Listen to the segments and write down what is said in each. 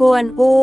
กวนอู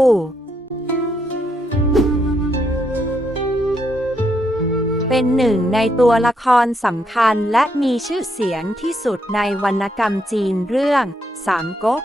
เป็นหนึ่งในตัวละครสำคัญและมีชื่อเสียงที่สุดในวรรณกรรมจีนเรื่อง สามก๊ก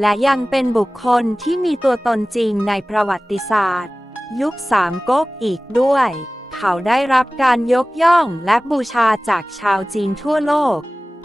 และยังเป็นบุคคลที่มีตัวตนจริงในประวัติศาสตร์ ยุคสามก๊กอีกด้วย เขาได้รับการยกย่องและบูชาจากชาวจีนทั่วโลก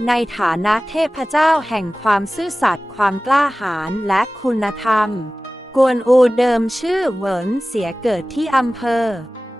ในฐานะเทพเจ้าแห่งความซื่อสัตย์ความกล้าหาญและคุณธรรม กวนอูเดิมชื่อเหวินเสียเกิดที่อำเภอ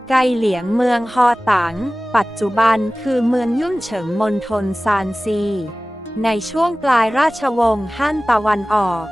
ไกเหลียงเมืองฮอตัง ปัจจุบันคือเมืองยุ่นเฉิงมณฑลซานซี ในช่วงปลายราชวงศ์ฮั่นตะวันออก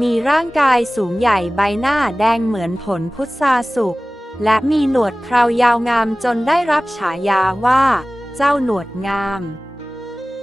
มีร่างกายสูงใหญ่ใบหน้าแดงเหมือนผลพุทราสุก และมีหนวดครายาวงามจนได้รับฉายาว่า เจ้าหนวดงาม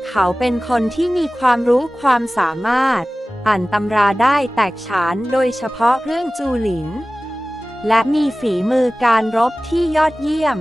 เขาเป็นคนที่มีความรู้ความสามารถ อ่านตำราได้แตกฉานโดยเฉพาะเรื่องจูหลิน และมีฝีมือการรบที่ยอดเยี่ยม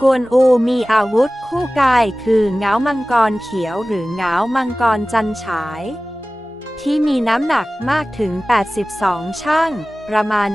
กวนอูมีอาวุธคู่กายคือเงามังกรเขียวหรือเงามังกรจันฉาย ที่มีน้ำหนักมากถึง 82ช่างประมาณ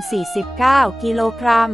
49 กิโลกรัม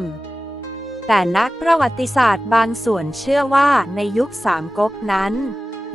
แต่นักประวัติศาสตร์บางส่วนเชื่อว่าในยุคสามก๊กนั้น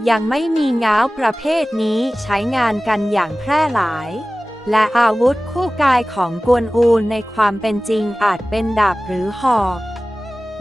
ยังไม่มีเงาประเภทนี้ใช้งานกันอย่างแพร่หลาย และอาวุธคู่กายของกวนอูในความเป็นจริงอาจเป็นดาบหรือหอก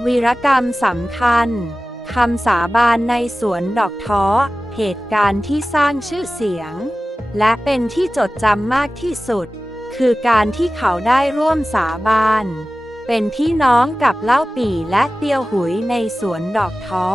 วีรกรรมสำคัญคำสาบานในสวนดอกท้อ เหตุการณ์ที่สร้างชื่อเสียง และเป็นที่จดจำมากที่สุด คือการที่เขาได้ร่วมสาบาน เป็นพี่น้องกับเล่าปี่และเตียวหุยในสวนดอกท้อ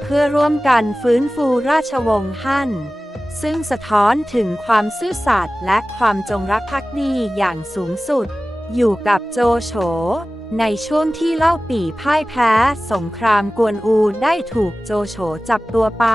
เพื่อร่วมกันฟื้นฟูราชวงศ์ฮั่น ซึ่งสะท้อนถึงความซื่อสัตย์และความจงรักภักดีอย่างสูงสุด อยู่กับโจโฉในช่วงที่เล่าปี่พ่ายแพ้ สงครามกวนอูได้ถูกโจโฉจับตัวไป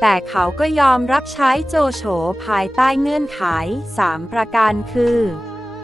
แต่เขาก็ยอมรับใช้โจโฉภายใต้เงื่อนไข 3 ประการคือ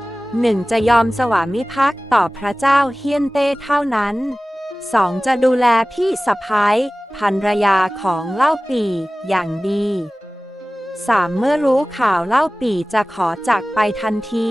1. จะยอมสวามิภักดิ์ต่อพระเจ้าเฮียนเต้เท่านั้น 2. จะดูแลพี่สะพ้ายภรรยาของเล่าปีอย่างดี 3. เมื่อรู้ข่าวเล่าปีจะขอจากไปทันที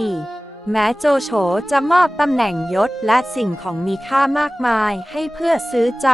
แม้โจโฉจะมอบตำแหน่งยศและสิ่งของมีค่ามากมายให้เพื่อซื้อใจ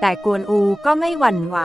แต่กวนอูก็ไม่หวั่นไหว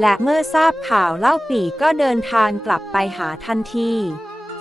และเมื่อทราบข่าวเล่าปีก็เดินทางกลับไปหาทันที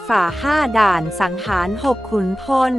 ฝ่าห้าด่านสังหารหกขุนพล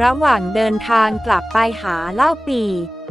ระหว่างเดินทางกลับไปหาเล่าปี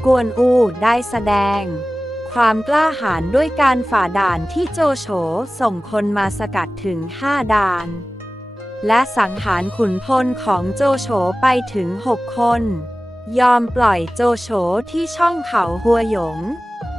กวนอูได้แสดง ความกล้าหาญด้วยการฝ่าด่านที่โจโฉส่งคนมาสกัดถึงห้าด่าน และสังหารขุนพลของโจโฉไปถึงหกคน ยอมปล่อยโจโฉที่ช่องเขาหัวหยง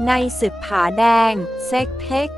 ในศึกผาแดง เซ็กเพ็ก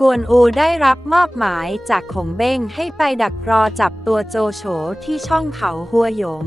กวนอูได้รับมอบหมายจากขงเบ้งให้ไปดักรอจับตัวโจโฉที่ช่องเขาหัวหยง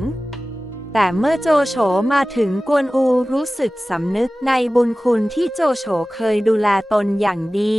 แต่เมื่อโจโฉมาถึงกวนอูรู้สึกสำนึกในบุญคุณที่โจโฉเคยดูแลตนอย่างดี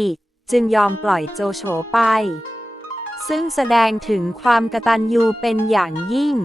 จึงยอมปล่อยโจโฉไป ซึ่งแสดงถึงความกตัญญูเป็นอย่างยิ่ง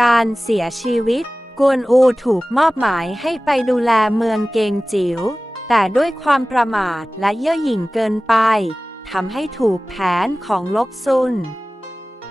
การเสียชีวิต กวนอูถูกมอบหมายให้ไปดูแลเมืองเกงจิ๋ว แต่ด้วยความประมาทและเย่อหยิ่งเกินไปทำให้ถูกแผนของลกซุน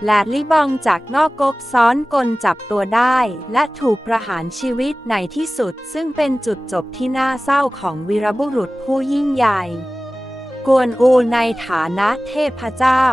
และลิบองจากนอกก๊กซ้อนกลจับตัวได้ และถูกประหารชีวิตในที่สุด ซึ่งเป็นจุดจบที่น่าเศร้าของวีรบุรุษผู้ยิ่งใหญ่ กวนอูในฐานะเทพเจ้า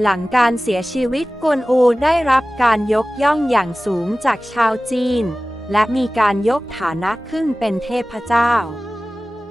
หลังการเสียชีวิตกวนอูได้รับการยกย่องอย่างสูงจากชาวจีน และมีการยกฐานะขึ้นเป็นเทพเจ้า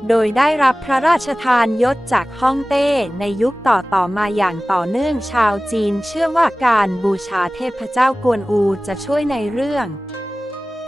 โดยได้รับพระราชทานยศจากฮ่องเต้ในยุคต่อต่อมาอย่างต่อเนื่องชาวจีนเชื่อว่าการบูชาเทพเจ้ากวนอูจะช่วยในเรื่อง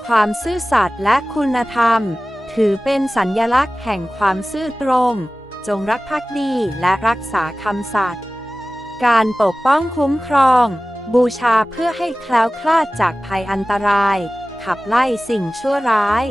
ความซื่อสัตย์และคุณธรรม ถือเป็นสัญญลักษณ์แห่งความซื่อตรง จงรักภักดีและรักษาคำสัตย์การปกป้องคุ้มครอง บูชาเพื่อให้แคล้วคลาดจากภัยอันตราย ขับไล่สิ่งชั่วร้าย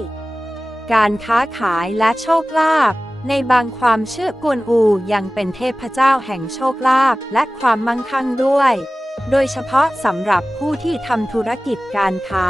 การค้าขายและโชคลาภในบางความเชื่อกวนอูยังเป็นเทพเจ้าแห่งโชคลาภและความมั่งคั่งด้วย โดยเฉพาะสำหรับผู้ที่ทำธุรกิจการค้า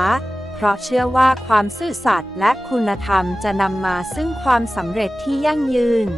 เพราะเชื่อว่าความซื่อสัตย์และคุณธรรมจะนำมาซึ่งความสำเร็จที่ยั่งยืน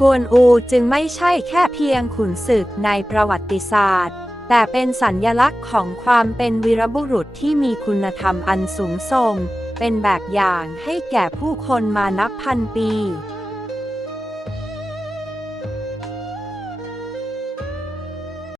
กวนอูจึงไม่ใช่แค่เพียงขุนศึกในประวัติศาสตร์ แต่เป็นสัญญลักษณ์ของความเป็นวีรบุรุษที่มีคุณธรรมอันสูงส่ง เป็นแบบอย่างให้แก่ผู้คนมานับพันปี